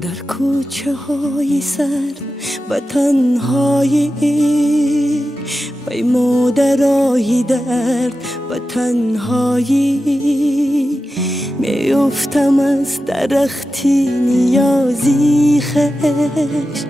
درد و تنهایی مادرایی درد و تنهایی میفتم از درختی نیازی خش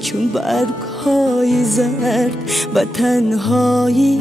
چون برگ های زرد و تنهایی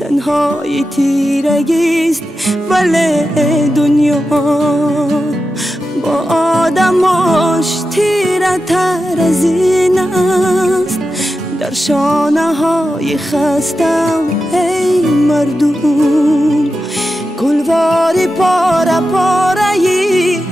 تنهایی تیرگیست ولی دنیا با آدماش تیره تر از این است. در شانه های خستم ای مردم. گلواری پاره پاره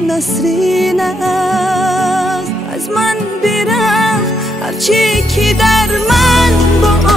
نسرین است. از من برفت هرچی که در من با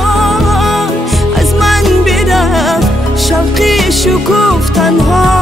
از من برفت شوقی شکوف تنها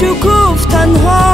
شکوف تنها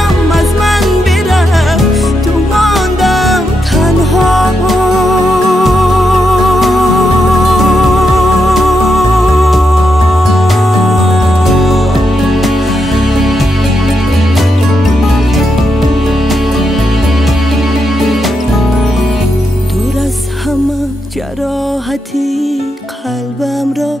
جراحتی قلبم را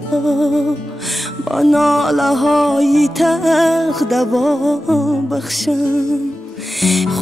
با ناله های تخ دوا بخشم.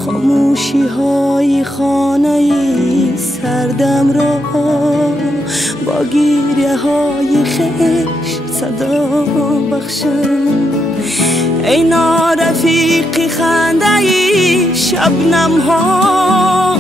خاموشی های خانه سردم را با گیریه های خش صدا بخشم. ای نارفیقی خنده شبنم ها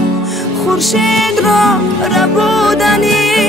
خورشید را ربودنی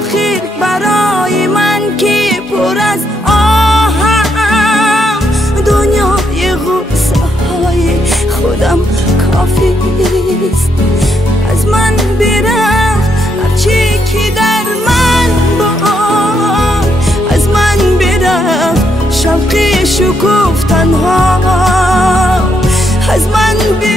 آخر برای من که